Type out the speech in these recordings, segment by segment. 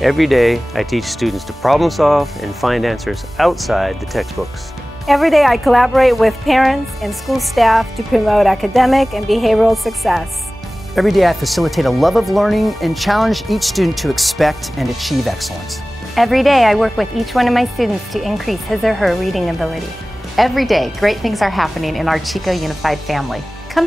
Every day, I teach students to problem solve and find answers outside the textbooks. Every day I collaborate with parents and school staff to promote academic and behavioral success. Every day I facilitate a love of learning and challenge each student to expect and achieve excellence. Every day I work with each one of my students to increase his or her reading ability. Every day, great things are happening in our Chico Unified family. Come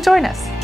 join us.